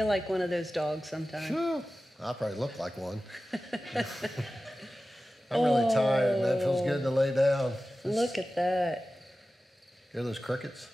feel like one of those dogs sometimes. Phew, I probably look like one. I'm really tired, man. It feels good to lay down. Look at that. Hear those crickets?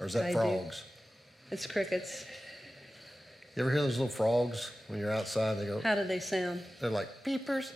Or is that I do. frogs? It's crickets. You ever hear those little frogs when you're outside? They go, How do they sound? they're like peepers,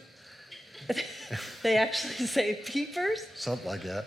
They actually say peepers? something like that.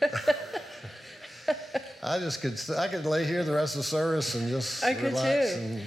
I just could, I could lay here the rest of the service and just I could relax, too. and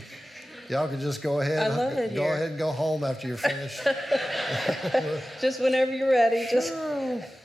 y'all could just go ahead. I love it Go here. ahead and go home after you're finished. Just whenever you're ready, just,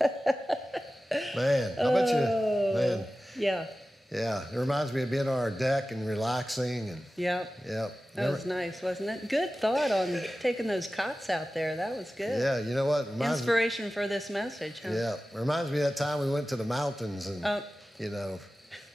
man, I bet Oh. you, man, yeah, yeah. It reminds me of being on our deck and relaxing, and yeah. yep. That Never- was nice, wasn't it? Good thought on taking those cots out there. That was good. Yeah, you know what? Reminds me, Inspiration for this message, huh? yeah, reminds me of that time we went to the mountains and Oh. you know,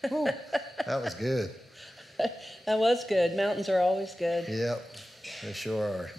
whew, that was good. That was good. Mountains are always good. Yep, they sure are.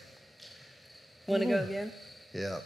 Want to go again? Yep.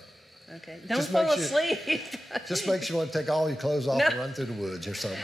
Okay. Don't Just fall makes you- asleep. Just makes you want to take all your clothes off No. and run through the woods or something.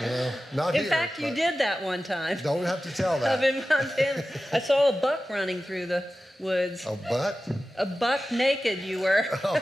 you know, not In here. fact, you did that one time. Don't have to tell Up that. in Montana, I saw a buck running through the woods. A buck? A buck naked, you were. oh.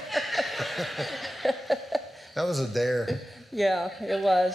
that was a dare, yeah, it was.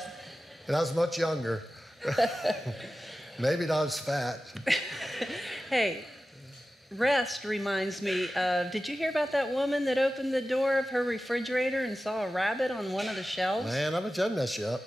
And I was much younger. Maybe not as fat. Hey, rest reminds me of. Did you hear about that woman that opened the door of her refrigerator and saw a rabbit on one of the shelves? Man, I bet you I'd mess you up.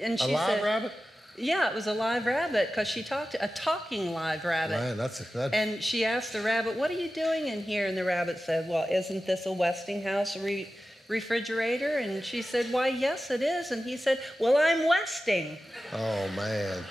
And A she live said, rabbit? Yeah, it was a live rabbit because she talked to a talking live rabbit. Man, that's that. And she asked the rabbit, What are you doing in here? And the rabbit said, Well, isn't this a Westinghouse re- refrigerator? And she said, Why, yes, it is. And he said, Well, I'm Westing. Oh man.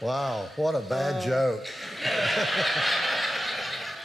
Wow, what a Oh. bad joke.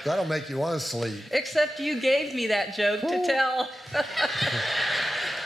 That'll make you want to sleep. Except you gave me that joke to tell.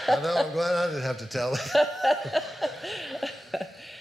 I know, I'm glad I didn't have to tell it.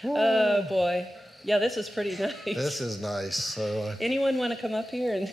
Oh, boy. Yeah, this is pretty nice. This is nice. So, uh, Anyone want to come up here? And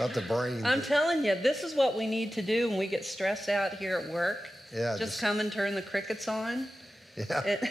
not the brain. I'm telling you, this is what we need to do when we get stressed out here at work. Yeah, Just, just- come and turn the crickets on, yeah. and,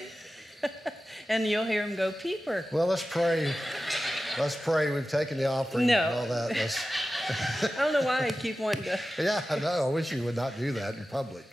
and you'll hear them go peeper. Well, let's pray. Let's pray. We've taken the offering No. and all that. Let's, I don't know why I keep wanting to. yeah, I know. I wish you would not do that in public.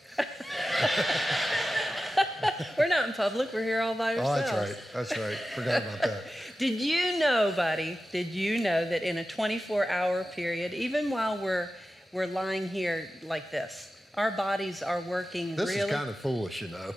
We're not in public. We're here all by ourselves. Oh, that's right. That's right. Forgot about that. Did you know, buddy? Did you know that in a 24-hour period, even while we're we're lying here like this, our bodies are working This really. is kind of foolish, you know.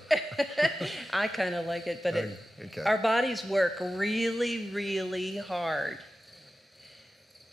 I kind of like it, but it, Okay. our bodies work really, really hard.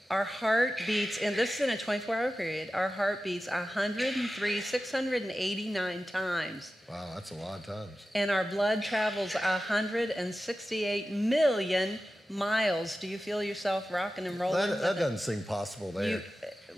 Our heart beats, and this is in a 24-hour period. Our heart beats 103, 689 times. Wow, that's a lot of times. and our blood travels 168 million miles. Do you feel yourself rocking and rolling? That, that doesn't seem possible there. You,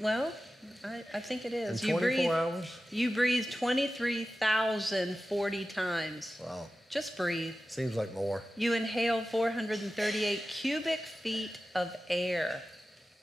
well, I, I think it is. in 24 you breathe. hours? You breathe 23,040 times. Wow. Just breathe. Seems like more. You inhale 438 cubic feet of air.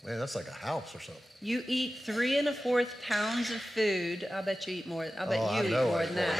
Man, that's like a house or something. You eat three and a fourth pounds of food. I bet you eat more. I bet oh, you I eat know more I than that.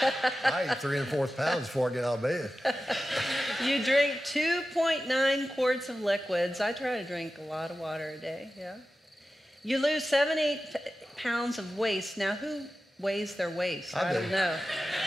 that. I eat three and a fourth pounds before I get out of bed. You drink 2.9 quarts of liquids. I try to drink a lot of water a day, yeah. You lose seven, eight pounds of waste. Now, who weighs their waist? I I, do. don't know.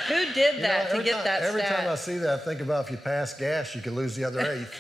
Who did You know, that to get time, that Every stat? time I see that, I think about if you pass gas, you could lose the other eighth.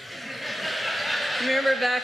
Remember back?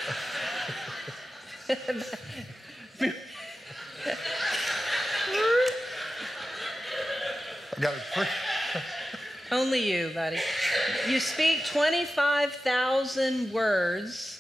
I got it. Only you, buddy. You speak 25,000 words.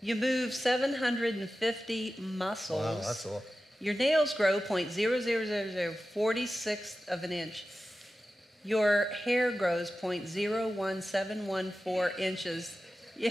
You move 750 muscles. wow, that's a lot. Your nails grow 0.00046 of an inch. Your hair grows 0.01714 inches.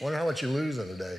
Wonder how much you lose in a day.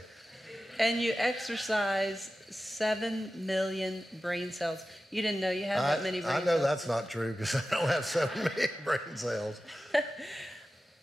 And you exercise 7 million brain cells. You didn't know you had that many brain cells. I know cells. that's not true because I don't have seven million brain cells.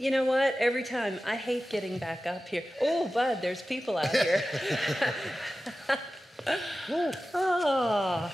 You know what? Every time I hate getting back up here. Oh, Bud, there's people out here. oh.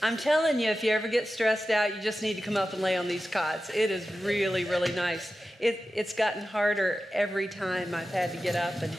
I'm telling you, if you ever get stressed out, you just need to come up and lay on these cots. It is really, really nice. It, it's gotten harder every time I've had to get up and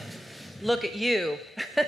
look at you.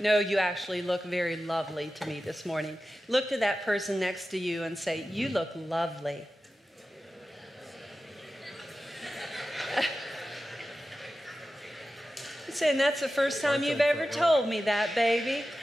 no, you actually look very lovely to me this morning. Look to that person next to you and say, You look lovely. saying that's the first time you've ever told me that, baby.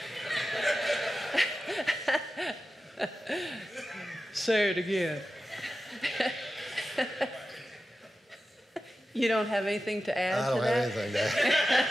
Say it again. You don't have anything to add I don't to have that? anything to add.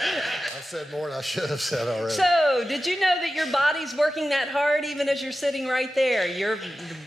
I said more than I should have said already. So, did you know that your body's working that hard even as you're sitting right there? Your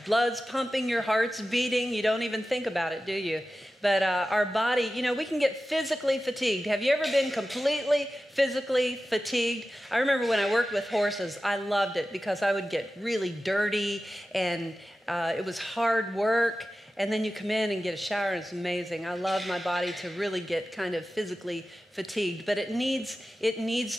blood's pumping, your heart's beating. You don't even think about it, do you? But uh, our body, you know, we can get physically fatigued. Have you ever been completely physically fatigued? I remember when I worked with horses, I loved it because I would get really dirty and uh, it was hard work. And then you come in and get a shower, and it's amazing. I love my body to really get kind of physically fatigued, but it needs, it needs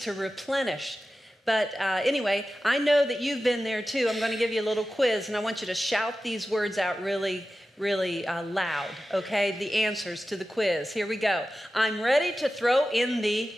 to replenish. But uh, anyway, I know that you've been there too. I'm going to give you a little quiz, and I want you to shout these words out really, really uh, loud, okay? The answers to the quiz. Here we go. I'm ready to throw in the.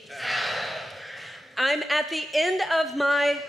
I'm at the end of my.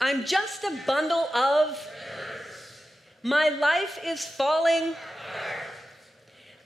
I'm just a bundle of. My life is falling.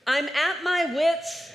I'm at my wits.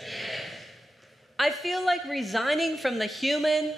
I feel like resigning from the human.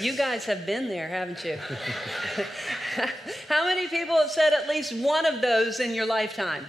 You guys have been there, haven't you? How many people have said at least one of those in your lifetime?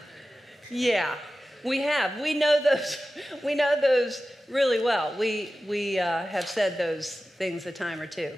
Yeah, we have. We know those. We know those really well. We we uh, have said those things a time or two,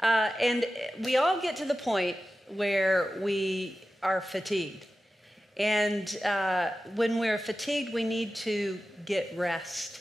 uh, and we all get to the point where we are fatigued. And uh, when we're fatigued, we need to get rest.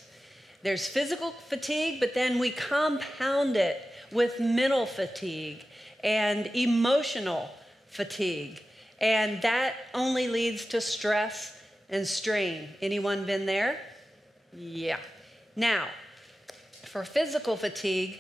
There's physical fatigue, but then we compound it with mental fatigue and emotional fatigue. And that only leads to stress and strain. Anyone been there? Yeah. Now, for physical fatigue,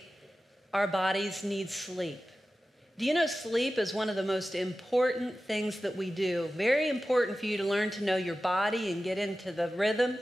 our bodies need sleep. Do you know sleep is one of the most important things that we do? Very important for you to learn to know your body and get into the rhythm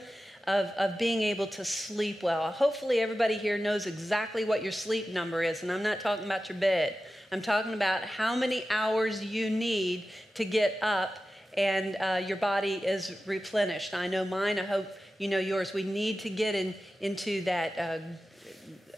of, of being able to sleep well. Hopefully, everybody here knows exactly what your sleep number is, and I'm not talking about your bed. I'm talking about how many hours you need to get up and uh, your body is replenished. I know mine, I hope you know yours. We need to get in, into that uh,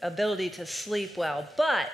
ability to sleep well. But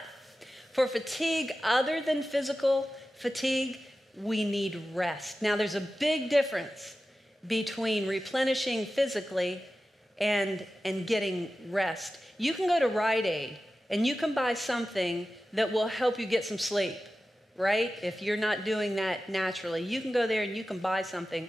for fatigue other than physical fatigue, we need rest. Now, there's a big difference between replenishing physically and, and getting rest. You can go to Rite Aid and you can buy something that will help you get some sleep, right? If you're not doing that naturally, you can go there and you can buy something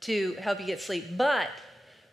to help you get sleep. But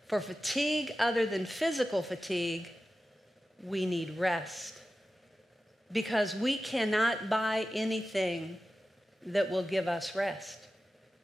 for fatigue other than physical fatigue, we need rest because we cannot buy anything that will give us rest.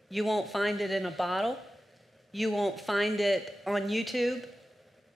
You won't find it in a bottle, you won't find it on YouTube.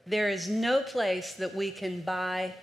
There is no place that we can buy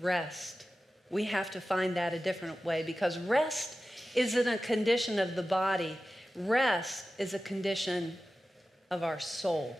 rest. We have to find that a different way because rest isn't a condition of the body, rest is a condition of our soul.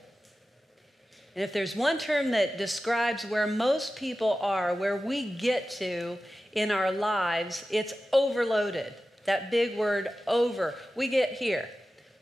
And if there's one term that describes where most people are, where we get to in our lives, it's overloaded. That big word over. We get here.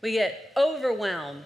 We get overwhelmed,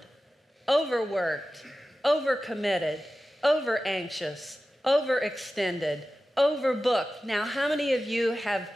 overworked, overcommitted, over anxious, overextended, overbooked. Now, how many of you have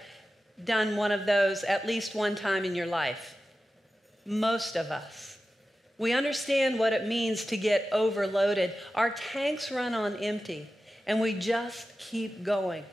done one of those at least one time in your life? Most of us. We understand what it means to get overloaded. Our tanks run on empty, and we just keep going.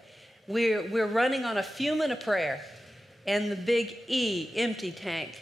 We're, we're running on a fume and a prayer, and the big E, empty tank,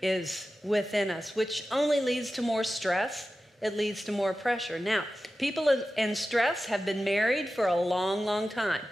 is within us, which only leads to more stress. It leads to more pressure. Now, people in stress have been married for a long, long time.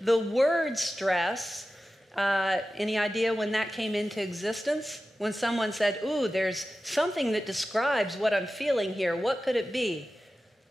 The word stress, uh, any idea when that came into existence? when someone said, Ooh, there's something that describes what I'm feeling here. What could it be?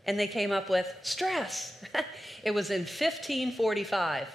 And they came up with stress. it was in 1545.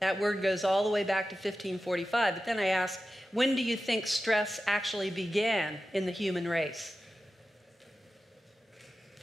That word goes all the way back to 1545. But then I ask, when do you think stress actually began in the human race?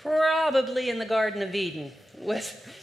Probably in the Garden of Eden with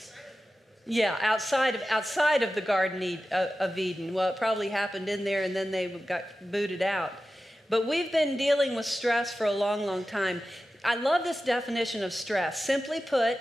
yeah, outside of outside of the Garden uh, of Eden. Well, it probably happened in there, and then they got booted out. But we've been dealing with stress for a long, long time. I love this definition of stress. Simply put,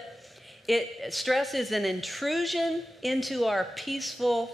it, stress is an intrusion into our peaceful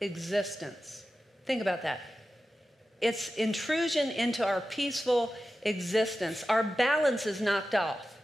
existence. Think about that. It's intrusion into our peaceful existence. Our balance is knocked off.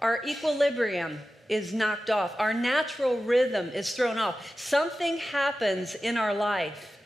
Our equilibrium is knocked off. Our natural rhythm is thrown off. Something happens in our life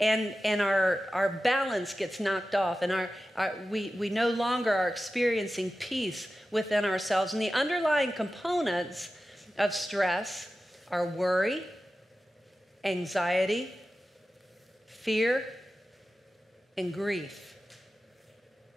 and, and our, our balance gets knocked off, and our, our, we, we no longer are experiencing peace within ourselves. And the underlying components of stress are worry, anxiety, fear, and grief.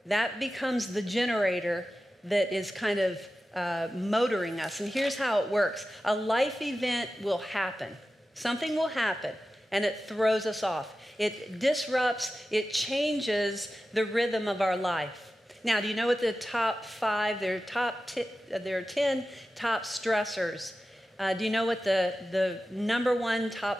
That becomes the generator that is kind of uh, motoring us. And here's how it works a life event will happen, something will happen, and it throws us off. It disrupts, it changes the rhythm of our life. Now, do you know what the top five, there are, top t- there are 10 top stressors. Uh, do you know what the, the number one top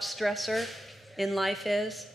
stressor in life is?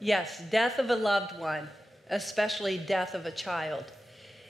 Yes, death of a loved one, especially death of a child.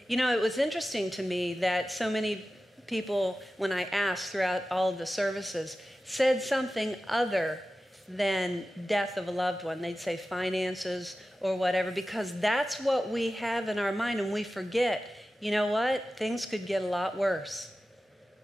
You know, it was interesting to me that so many people, when I asked throughout all of the services, said something other than death of a loved one. They'd say finances or whatever, because that's what we have in our mind, and we forget, you know what? Things could get a lot worse.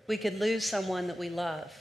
We could lose someone that we love.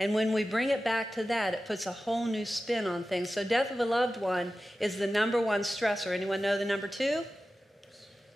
And when we bring it back to that, it puts a whole new spin on things. So, death of a loved one is the number one stressor. Anyone know the number two?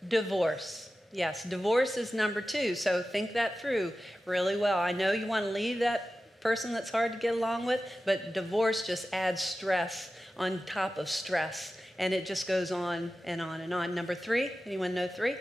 Divorce. Yes, divorce is number two. So, think that through really well. I know you want to leave that person that's hard to get along with, but divorce just adds stress on top of stress. And it just goes on and on and on. Number three, anyone know three?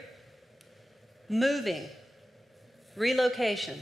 Moving, relocation,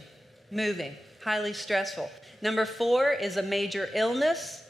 moving, highly stressful. Number four is a major illness.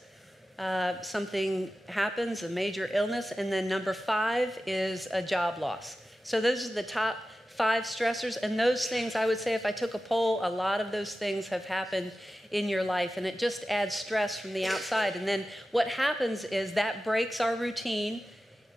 Uh, something happens, a major illness. And then number five is a job loss. So those are the top five stressors. And those things, I would say, if I took a poll, a lot of those things have happened in your life. And it just adds stress from the outside. And then what happens is that breaks our routine.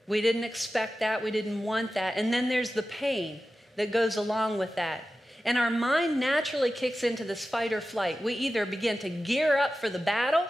We didn't expect that, we didn't want that. And then there's the pain that goes along with that. And our mind naturally kicks into this fight or flight. We either begin to gear up for the battle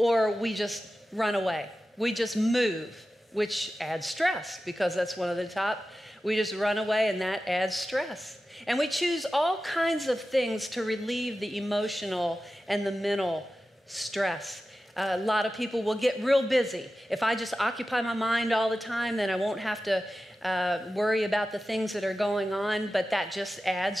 or we just run away. We just move, which adds stress because that's one of the top. We just run away and that adds stress. And we choose all kinds of things to relieve the emotional and the mental stress. A lot of people will get real busy. If I just occupy my mind all the time, then I won't have to uh, worry about the things that are going on, but that just adds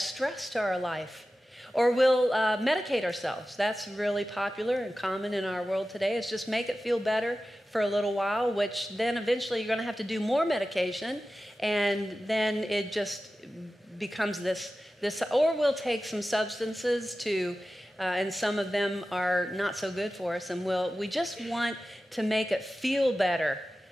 stress to our life. Or we'll uh, medicate ourselves. That's really popular and common in our world today. Is just make it feel better for a little while, which then eventually you're going to have to do more medication, and then it just becomes this this. Or we'll take some substances to. Uh, and some of them are not so good for us, and we'll, we just want to make it feel better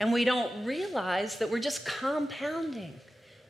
and we don't realize that we're just compounding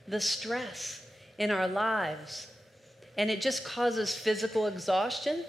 the stress in our lives. And it just causes physical exhaustion,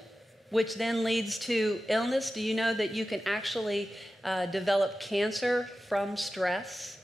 which then leads to illness. Do you know that you can actually uh, develop cancer from stress?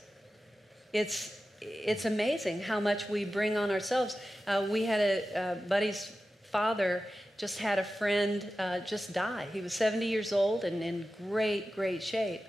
It's, it's amazing how much we bring on ourselves. Uh, we had a uh, buddy's father just had a friend uh, just die. He was 70 years old and in great, great shape.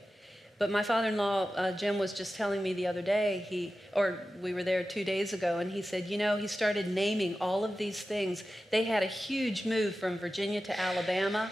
But my father-in-law, uh, Jim, was just telling me the other day. He, or we were there two days ago, and he said, you know, he started naming all of these things. They had a huge move from Virginia to Alabama.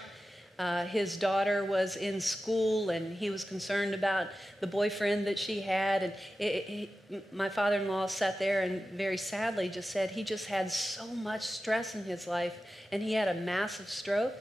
Uh, his daughter was in school, and he was concerned about the boyfriend that she had. And it, it, my father-in-law sat there and very sadly just said he just had so much stress in his life, and he had a massive stroke,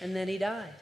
and then he died.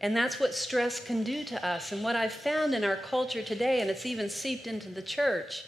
And that's what stress can do to us. And what I've found in our culture today, and it's even seeped into the church,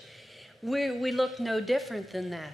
we, we look no different than that.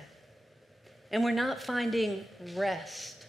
And we're not finding rest.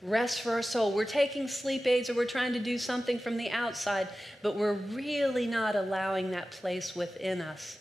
rest for our soul. We're taking sleep aids or we're trying to do something from the outside, but we're really not allowing that place within us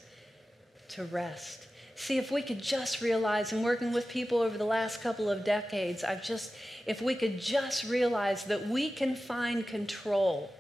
to rest. See, if we could just realize, and working with people over the last couple of decades, I've just, if we could just realize that we can find control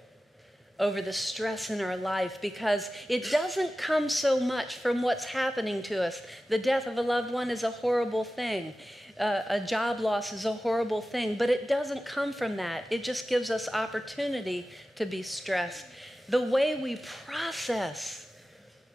over the stress in our life because it doesn't come so much from what's happening to us. The death of a loved one is a horrible thing uh, a job loss is a horrible thing, but it doesn't come from that. It just gives us opportunity to be stressed. The way we process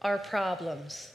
our problems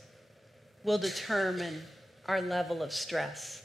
will determine our level of stress.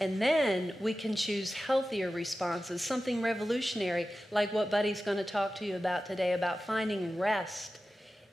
And then we can choose healthier responses, something revolutionary, like what Buddy's going to talk to you about today about finding rest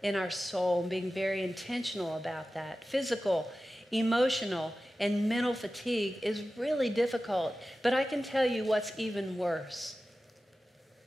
in our soul and being very intentional about that. Physical, emotional, and mental fatigue is really difficult. But I can tell you what's even worse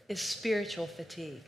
is spiritual fatigue.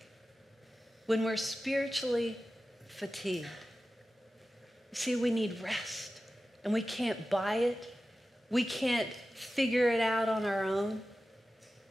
When we're spiritually fatigued, see, we need rest and we can't buy it. We can't figure it out on our own.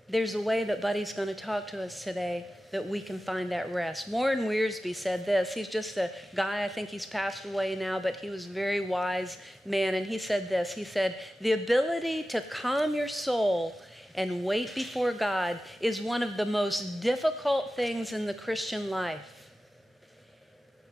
There's a way that Buddy's going to talk to us today that we can find that rest. Warren Wiersbe said this. He's just a guy, I think he's passed away now, but he was a very wise man. And he said this He said, The ability to calm your soul and wait before God is one of the most difficult things in the Christian life.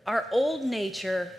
Our old nature,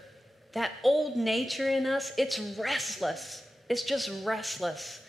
that old nature in us, it's restless. It's just restless.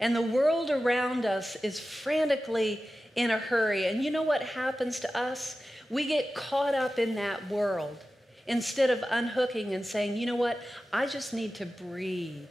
And the world around us is frantically in a hurry. And you know what happens to us? We get caught up in that world instead of unhooking and saying, you know what? I just need to breathe.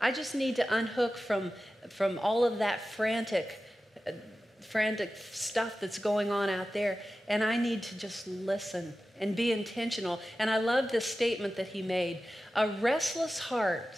I just need to unhook from, from all of that frantic, uh, frantic stuff that's going on out there. And I need to just listen and be intentional. And I love this statement that he made a restless heart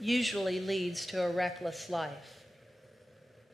usually leads to a reckless life.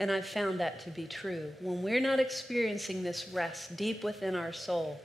And I've found that to be true. When we're not experiencing this rest deep within our soul,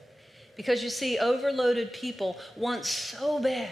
because you see, overloaded people want so bad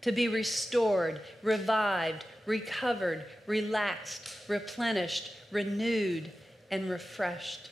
to be restored, revived, recovered, relaxed, replenished, renewed, and refreshed.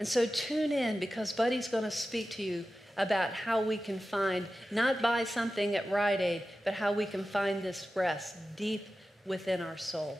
And so tune in because Buddy's going to speak to you about how we can find, not buy something at Rite Aid, but how we can find this rest deep within our soul.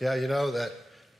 Yeah, you know that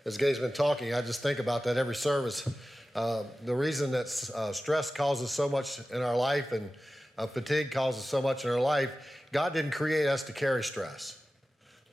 as Gay's been talking, I just think about that every service. Uh, the reason that uh, stress causes so much in our life and uh, fatigue causes so much in our life, God didn't create us to carry stress.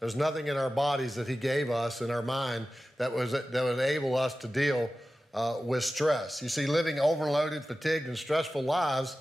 There's nothing in our bodies that He gave us in our mind that was that would enable us to deal uh, with stress. You see, living overloaded, fatigued, and stressful lives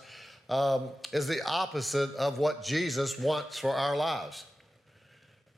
um, is the opposite of what Jesus wants for our lives.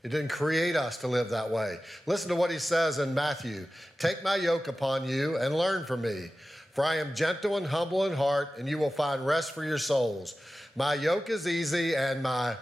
It didn't create us to live that way. Listen to what he says in Matthew Take my yoke upon you and learn from me, for I am gentle and humble in heart, and you will find rest for your souls. My yoke is easy and my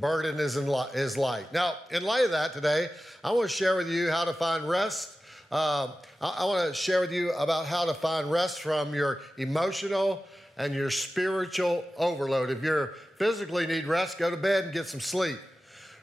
burden is, li- is light. Now, in light of that today, I want to share with you how to find rest. Uh, I, I want to share with you about how to find rest from your emotional and your spiritual overload. If you physically need rest, go to bed and get some sleep.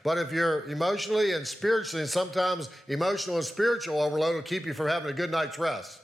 But if you're emotionally and spiritually, and sometimes emotional and spiritual overload will keep you from having a good night's rest.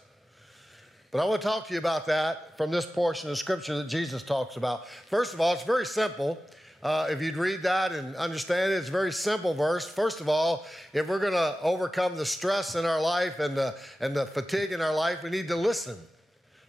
But I want to talk to you about that from this portion of scripture that Jesus talks about. First of all, it's very simple. Uh, if you'd read that and understand it, it's a very simple verse. First of all, if we're going to overcome the stress in our life and the, and the fatigue in our life, we need to listen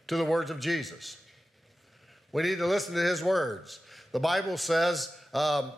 to the words of Jesus. We need to listen to his words. The Bible says, um,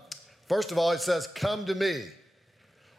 First of all, it says, Come to me,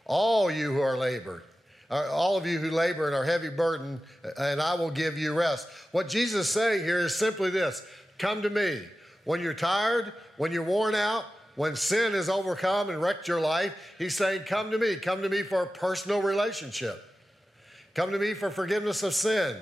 all you who are labored, uh, all of you who labor and are heavy burden, and I will give you rest. What Jesus is saying here is simply this Come to me. When you're tired, when you're worn out, when sin has overcome and wrecked your life, he's saying, Come to me. Come to me for a personal relationship. Come to me for forgiveness of sin.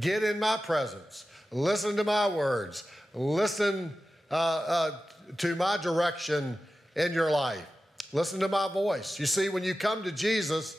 Get in my presence. Listen to my words. Listen uh, uh, to my direction in your life. Listen to my voice. You see, when you come to Jesus,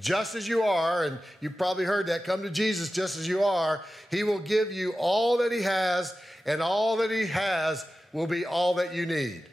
just as you are, and you've probably heard that come to Jesus just as you are, He will give you all that He has, and all that He has will be all that you need.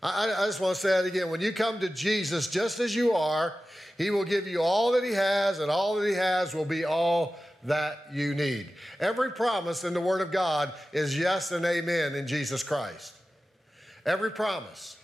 I, I just want to say that again. When you come to Jesus just as you are, He will give you all that He has, and all that He has will be all that you need. Every promise in the Word of God is yes and amen in Jesus Christ. Every promise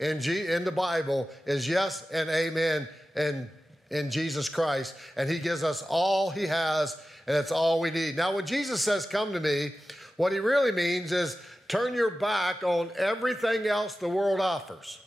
in, G, in the Bible is yes and amen in, in Jesus Christ, and He gives us all He has, and it's all we need. Now, when Jesus says, Come to me, what He really means is turn your back on everything else the world offers.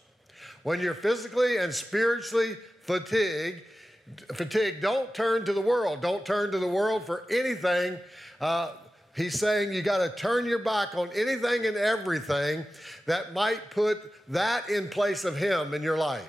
When you're physically and spiritually fatigued, don't turn to the world. Don't turn to the world for anything. Uh, he's saying you got to turn your back on anything and everything that might put that in place of Him in your life.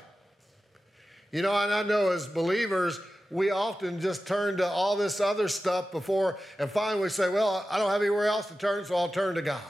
You know, and I know as believers, we often just turn to all this other stuff before, and finally we say, Well, I don't have anywhere else to turn, so I'll turn to God.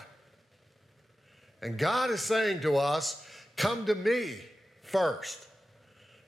And God is saying to us, Come to me first.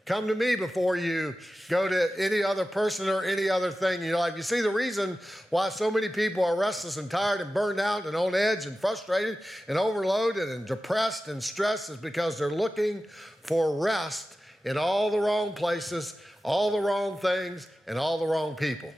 Come to me before you go to any other person or any other thing in your life. You see, the reason why so many people are restless and tired and burned out and on edge and frustrated and overloaded and depressed and stressed is because they're looking for rest in all the wrong places, all the wrong things, and all the wrong people.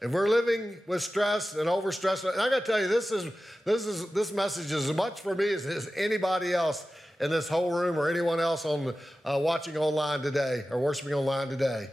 If we're living with stress and overstress, and I got to tell you, this is this is this message is as much for me as, as anybody else in this whole room or anyone else on uh, watching online today or worshiping online today.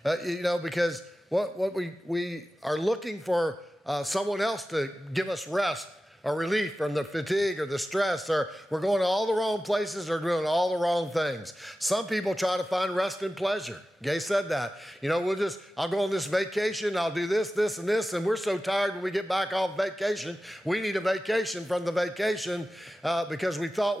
Uh, you know, because what, what we, we are looking for uh, someone else to give us rest or relief from the fatigue or the stress, or we're going to all the wrong places or doing all the wrong things. Some people try to find rest and pleasure. Gay said that. You know, we'll just, I'll go on this vacation, I'll do this, this, and this, and we're so tired when we get back off vacation. We need a vacation from the vacation uh, because we thought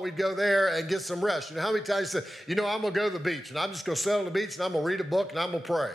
we'd go there and get some rest. You know, how many times you say, you know, I'm going to go to the beach and I'm just going to sit on the beach and I'm going to read a book and I'm going to pray.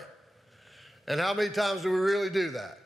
And how many times do we really do that?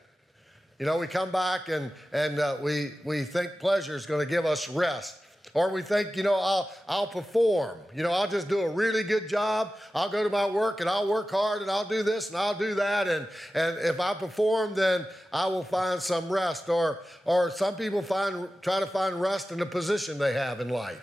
You know, we come back and, and uh, we, we think pleasure is going to give us rest. Or we think, you know, I'll, I'll perform. You know, I'll just do a really good job. I'll go to my work and I'll work hard and I'll do this and I'll do that. And, and if I perform, then I will find some rest. Or, or some people find, try to find rest in the position they have in life.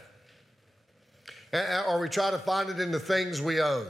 And, or we try to find it in the things we own.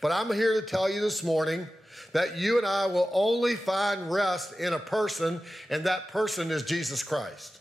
But I'm here to tell you this morning that you and I will only find rest in a person, and that person is Jesus Christ.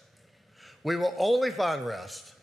We will only find rest,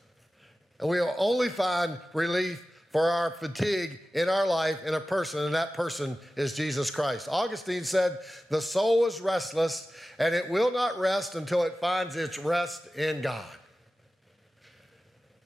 and we will only find relief for our fatigue in our life in a person, and that person is Jesus Christ. Augustine said, The soul is restless, and it will not rest until it finds its rest in God.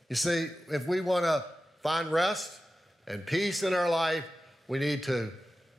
You see, if we want to find rest and peace in our life, we need to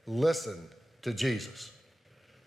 listen to Jesus.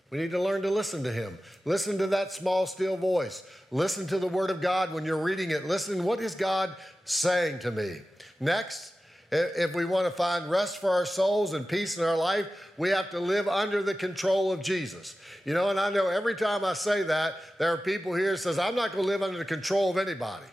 We need to learn to listen to him. Listen to that small, still voice. Listen to the word of God when you're reading it. Listen, what is God saying to me? Next, if we want to find rest for our souls and peace in our life, we have to live under the control of Jesus. You know, and I know every time I say that, there are people here says, I'm not going to live under the control of anybody.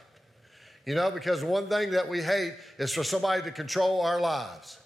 You know, because one thing that we hate is for somebody to control our lives.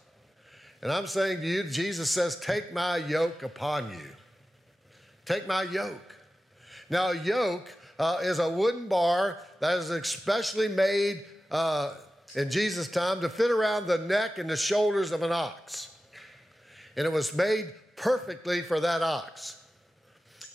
And I'm saying to you, Jesus says, Take my yoke upon you. Take my yoke. Now, a yoke uh, is a wooden bar that is especially made uh, in Jesus' time to fit around the neck and the shoulders of an ox. And it was made perfectly for that ox.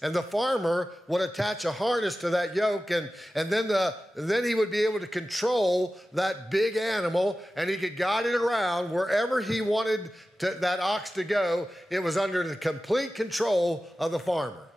And the farmer would attach a harness to that yoke, and, and then, the, then he would be able to control that big animal, and he could guide it around wherever he wanted to, that ox to go. It was under the complete control of the farmer.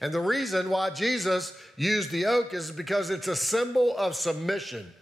And the reason why Jesus used the yoke is because it's a symbol of submission.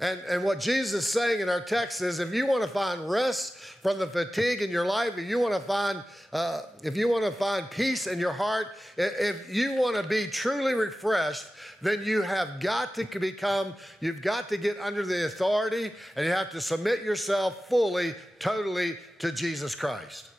And, and what Jesus is saying in our text is if you want to find rest from the fatigue in your life, if you want to find, uh, if you want to find peace in your heart, if you want to be truly refreshed, then you have got to become, you've got to get under the authority and you have to submit yourself fully, totally to Jesus Christ.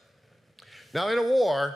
Now, in a war,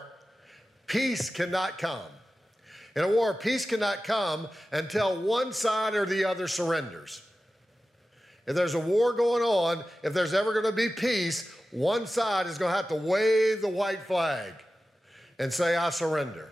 peace cannot come. In a war, peace cannot come until one side or the other surrenders. If there's a war going on, if there's ever going to be peace, one side is going to have to wave the white flag and say, I surrender.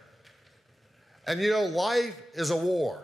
And you know, life is a war.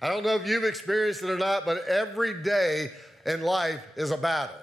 I don't know if you've experienced it or not, but every day in life is a battle.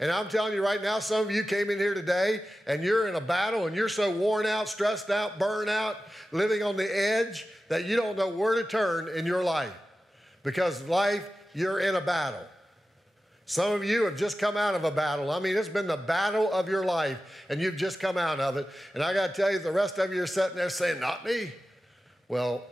And I'm telling you right now, some of you came in here today and you're in a battle and you're so worn out, stressed out, burned out, living on the edge that you don't know where to turn in your life. Because life, you're in a battle. Some of you have just come out of a battle. I mean, it's been the battle of your life, and you've just come out of it. And I got to tell you, the rest of you are sitting there saying, Not me. Well,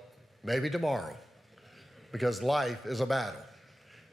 maybe tomorrow, because life is a battle.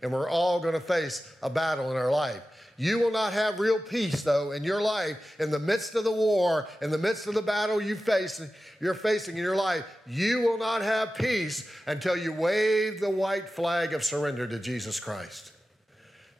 And we're all going to face a battle in our life. You will not have real peace, though, in your life, in the midst of the war, in the midst of the battle you face, you're facing in your life. You will not have peace until you wave the white flag of surrender to Jesus Christ.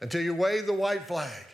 Until you wave the white flag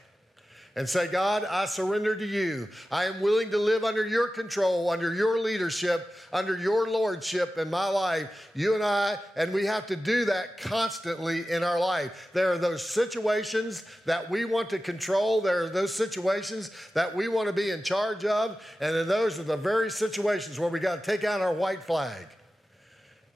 and say, God, I surrender to you. I am willing to live under your control, under your leadership, under your lordship in my life. You and I, and we have to do that constantly in our life. There are those situations that we want to control, there are those situations that we want to be in charge of, and then those are the very situations where we got to take out our white flag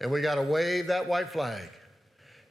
and we got to wave that white flag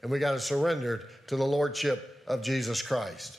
and we got to surrender to the lordship of Jesus Christ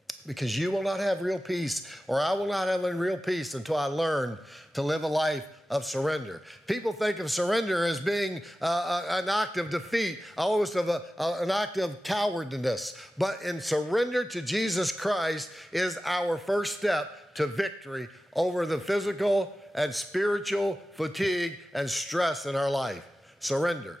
because you will not have real peace, or I will not have real peace until I learn to live a life of surrender. People think of surrender as being uh, uh an act of defeat, almost of a, an act of cowardness. But in surrender to Jesus Christ is our first step to victory over the physical and spiritual fatigue and stress in our life surrender.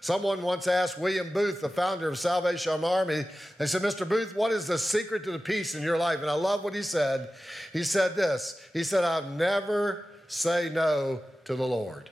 Someone once asked William Booth, the founder of Salvation Army, they said, Mr. Booth, what is the secret to the peace in your life? And I love what he said. He said this He said, I never say no to the Lord.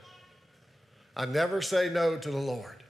I never say no to the Lord.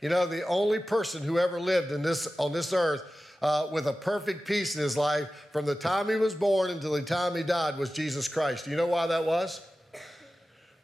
You know, the only person who ever lived in this, on this earth uh, with a perfect peace in his life from the time he was born until the time he died was Jesus Christ. Do you know why that was?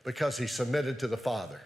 Because he submitted to the Father.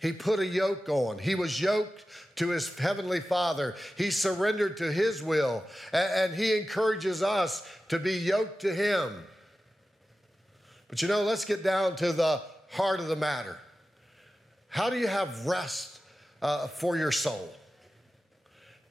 He put a yoke on. He was yoked to his heavenly Father. He surrendered to his will. And, he encourages us to be yoked to him. But you know, let's get down to the heart of the matter. How do you have rest uh, for your soul?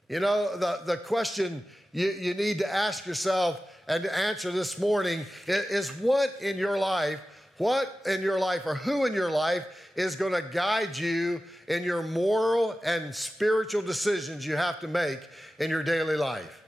You know, the, the question you, you need to ask yourself and to answer this morning is, is what in your life, what in your life, or who in your life is going to guide you in your moral and spiritual decisions you have to make in your daily life.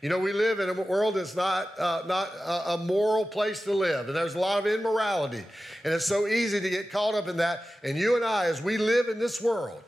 You know, we live in a world that's not, uh, not a, a, moral place to live, and there's a lot of immorality. And it's so easy to get caught up in that. And you and I, as we live in this world,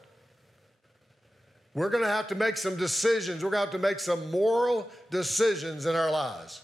we're going to have to make some decisions. We're going to have to make some moral decisions in our lives.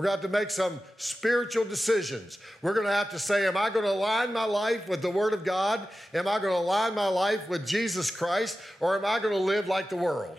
We're going to have to make some spiritual decisions. We're going to have to say, Am I going to align my life with the Word of God? Am I going to align my life with Jesus Christ? Or am I going to live like the world?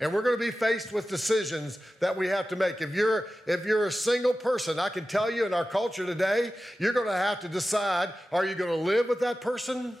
And we're going to be faced with decisions that we have to make. If you're, if you're a single person, I can tell you in our culture today, you're going to have to decide are you going to live with that person?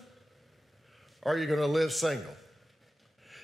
Or are you going to live single?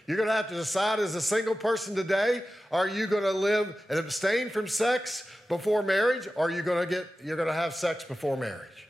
You're going to have to decide as a single person today are you going to live and abstain from sex before marriage or are you going to get you're going to have sex before marriage?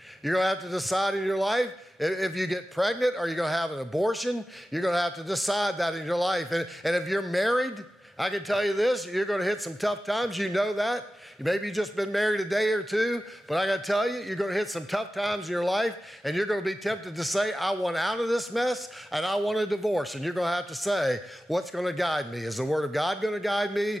You're going to have to decide in your life if you get pregnant, are you going to have an abortion? You're going to have to decide that in your life. And, and if you're married, I can tell you this you're going to hit some tough times. You know that. Maybe you've just been married a day or two, but I got to tell you, you're going to hit some tough times in your life, and you're going to be tempted to say, I want out of this mess, and I want a divorce. And you're going to have to say, What's going to guide me? Is the Word of God going to guide me,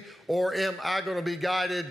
or am I going to be guided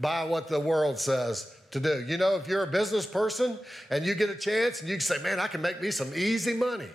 by what the world says to do? You know, if you're a business person and you get a chance and you can say, Man, I can make me some easy money.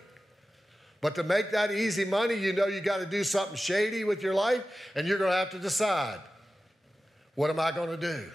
But to make that easy money, you know you got to do something shady with your life, and you're going to have to decide what am I going to do?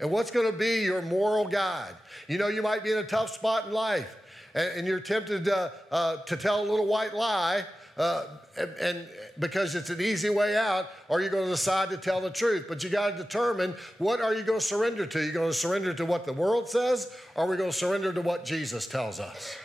And what's going to be your moral guide? You know, you might be in a tough spot in life and, and you're tempted to, uh, to tell a little white lie. Uh, and, and, because it's an easy way out, or you're going to decide to tell the truth. But you got to determine what are you going to surrender to? You're going to surrender to what the world says, or are we going to surrender to what Jesus tells us,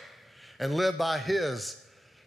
and live by His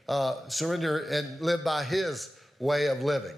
uh, surrender and live by His way of living.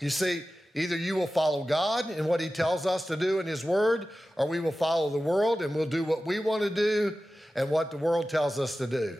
You see, Either you will follow God and what He tells us to do in His Word, or we will follow the world and we'll do what we want to do and what the world tells us to do.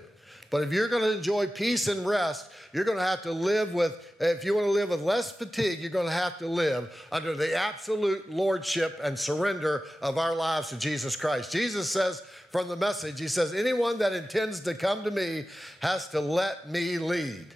But if you're going to enjoy peace and rest, you're going to have to live with, if you want to live with less fatigue, you're going to have to live under the absolute lordship and surrender of our lives to Jesus Christ. Jesus says from the message, He says, anyone that intends to come to me has to let me lead.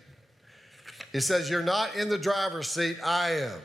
He says, You're not in the driver's seat, I am.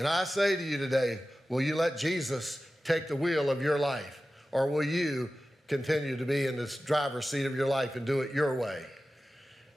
And I say to you today, will you let Jesus take the wheel of your life? Or will you continue to be in this driver's seat of your life and do it your way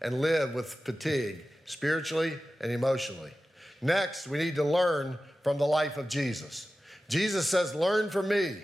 and live with fatigue spiritually and emotionally? Next, we need to learn from the life of Jesus. Jesus says, Learn from me.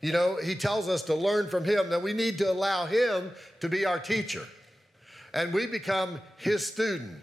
You know, he tells us to learn from him, that we need to allow him to be our teacher. And we become his student.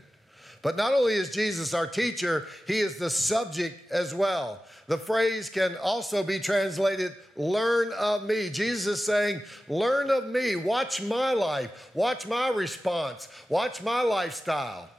But not only is Jesus our teacher, he is the subject as well. The phrase can also be translated, learn of me. Jesus is saying, learn of me. Watch my life. Watch my response. Watch my lifestyle.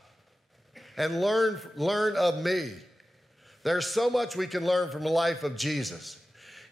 And learn, learn of me. There's so much we can learn from the life of Jesus.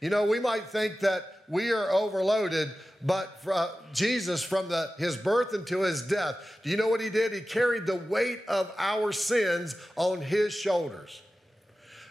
You know, we might think that we are overloaded, but uh, Jesus, from the, his birth until his death, do you know what he did? He carried the weight of our sins on his shoulders.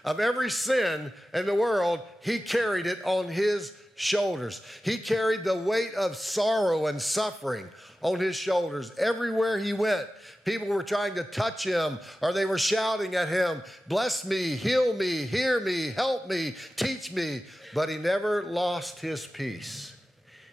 Of every sin in the world, he carried it on his shoulders. He carried the weight of sorrow and suffering on his shoulders everywhere he went. People were trying to touch him or they were shouting at him, Bless me, heal me, hear me, help me, teach me. But he never lost his peace.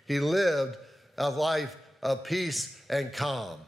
He lived a life of peace and calm.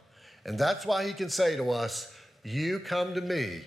And that's why he can say to us, You come to me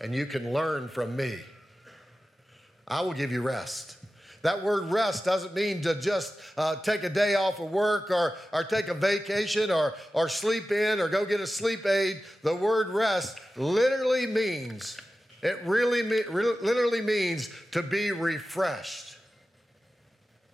and you can learn from me. I will give you rest. That word rest doesn't mean to just uh, take a day off of work or, or take a vacation or, or sleep in or go get a sleep aid. The word rest literally means, it really me, literally means to be refreshed.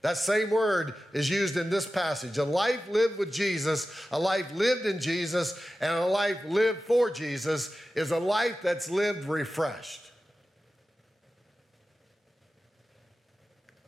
That same word is used in this passage. A life lived with Jesus, a life lived in Jesus, and a life lived for Jesus is a life that's lived refreshed.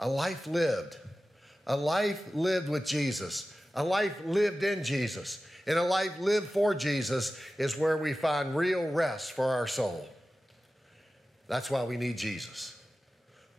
A life lived, a life lived with Jesus, a life lived in Jesus, and a life lived for Jesus is where we find real rest for our soul. That's why we need Jesus.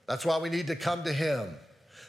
That's why we need to come to Him.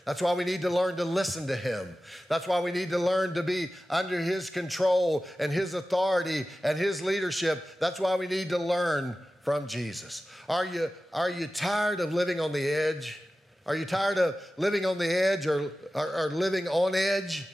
That's why we need to learn to listen to Him. That's why we need to learn to be under His control and His authority and His leadership. That's why we need to learn from Jesus. Are you, are you tired of living on the edge? Are you tired of living on the edge or, or, or living on edge?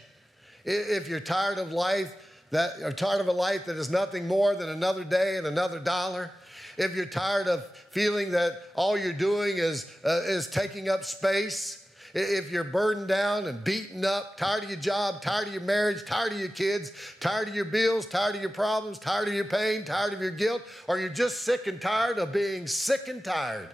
If you're tired of life, that are tired of a life that is nothing more than another day and another dollar, if you're tired of feeling that all you're doing is, uh, is taking up space, if you're burdened down and beaten up, tired of your job, tired of your marriage, tired of your kids, tired of your bills, tired of your problems, tired of your pain, tired of your guilt, or you're just sick and tired of being sick and tired,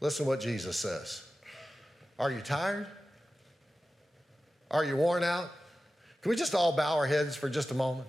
Listen to what Jesus says. Are you tired? Are you worn out? Can we just all bow our heads for just a moment?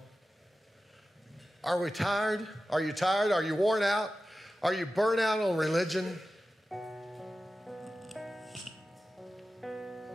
Are we tired? Are you tired? Are you worn out? Are you burnt out on religion?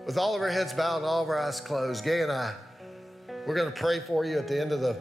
With all of our heads bowed and all of our eyes closed, Gay and I, we're going to pray for you at the end of the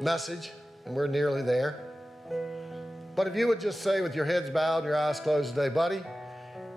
message, and we're nearly there. But if you would just say with your heads bowed and your eyes closed today, buddy,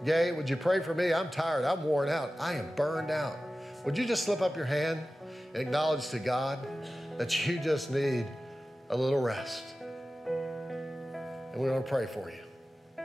Gay, would you pray for me? I'm tired. I'm worn out. I am burned out. Would you just slip up your hand and acknowledge to God that you just need a little rest? And we want to pray for you.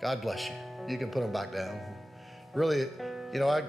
God bless you. You can put them back down. Really, you know, I,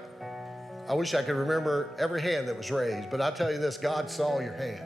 I wish I could remember every hand that was raised, but I tell you this God saw your hand,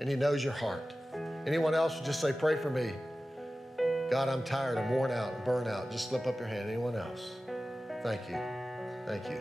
and He knows your heart. Anyone else just say, pray for me. God, I'm tired, I'm worn out, I'm out. Just slip up your hand. Anyone else? Thank you. Thank you.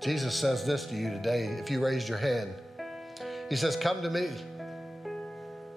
Jesus says this to you today if you raised your hand. He says, Come to me,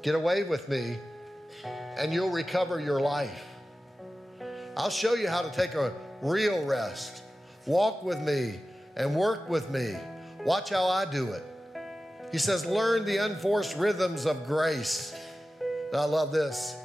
get away with me, and you'll recover your life. I'll show you how to take a real rest. Walk with me and work with me. Watch how I do it. He says, learn the unforced rhythms of grace. I love this.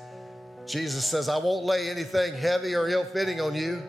Jesus says, I won't lay anything heavy or ill fitting on you.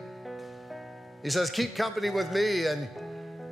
He says, Keep company with me, and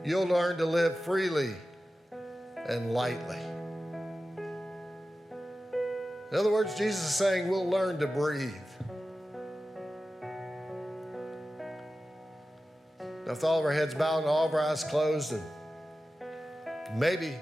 you'll learn to live freely and lightly. In other words, Jesus is saying we'll learn to breathe. Now, with all of our heads bowed and all of our eyes closed, and maybe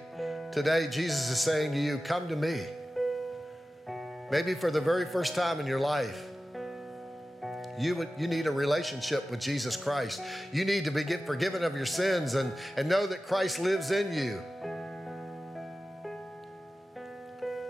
today Jesus is saying to you, Come to me. Maybe for the very first time in your life, you, would, you need a relationship with Jesus Christ. You need to be get forgiven of your sins and, and know that Christ lives in you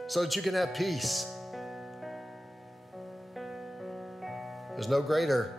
so that you can have peace. There's no greater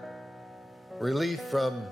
relief from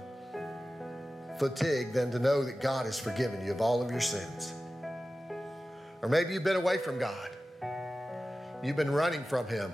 fatigue than to know that God has forgiven you of all of your sins. Or maybe you've been away from God, you've been running from Him,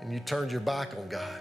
and you turned your back on God.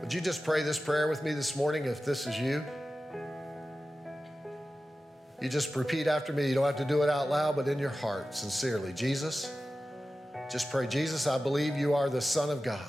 Would you just pray this prayer with me this morning if this is you? You just repeat after me. You don't have to do it out loud, but in your heart, sincerely. Jesus, just pray, Jesus, I believe you are the Son of God.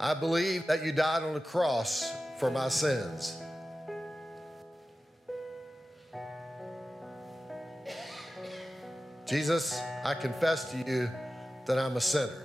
I believe that you died on the cross for my sins. Jesus, I confess to you that I'm a sinner.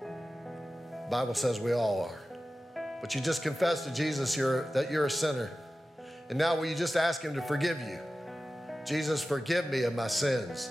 The Bible says we all are. But you just confess to Jesus you're, that you're a sinner. And now will you just ask him to forgive you? Jesus, forgive me of my sins.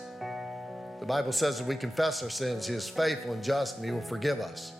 The Bible says that we confess our sins, he is faithful and just and he will forgive us.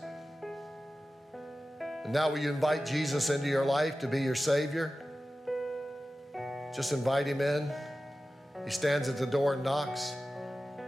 And now, will you invite Jesus into your life to be your Savior? Just invite Him in. He stands at the door and knocks.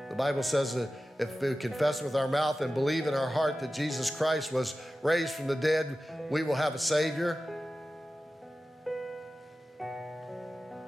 The Bible says that if we confess with our mouth and believe in our heart that Jesus Christ was raised from the dead, we will have a Savior.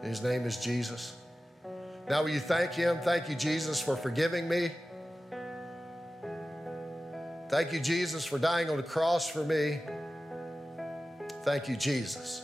His name is Jesus. Now, will you thank Him? Thank you, Jesus, for forgiving me. Thank you, Jesus, for dying on the cross for me. Thank you, Jesus,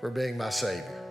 for being my Savior.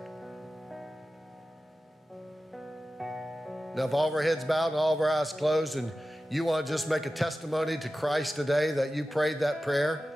Now, if all of our heads bowed and all of our eyes closed, and you want to just make a testimony to Christ today that you prayed that prayer,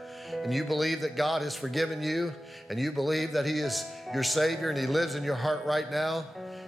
and you believe that God has forgiven you, and you believe that He is your Savior and He lives in your heart right now,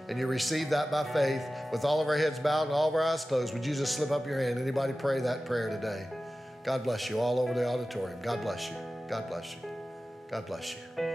and you receive that by faith, with all of our heads bowed and all of our eyes closed, would you just slip up your hand? Anybody pray that prayer today? God bless you all over the auditorium. God bless you. God bless you. God bless you.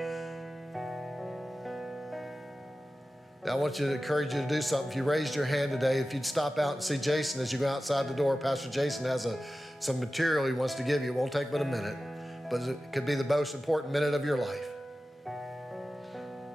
I want you to encourage you to do something. If you raised your hand today, if you'd stop out and see Jason as you go outside the door, Pastor Jason has a, some material he wants to give you. It won't take but a minute, but it could be the most important minute of your life.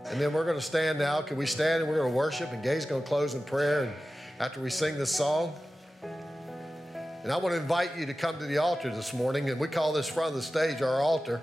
And then we're going to stand now. Can we stand and we're going to worship? And Gay's going to close in prayer. And after we sing this song, and I want to invite you to come to the altar this morning. And we call this front of the stage our altar.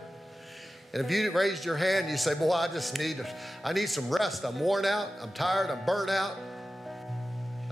And if you raised your hand, you say, Boy, I just need, I need some rest. I'm worn out. I'm tired. I'm burnt out.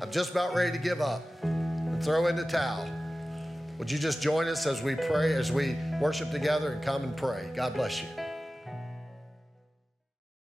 I'm just about ready to give up and throw in the towel. Would you just join us as we pray, as we worship together and come and pray? God bless you.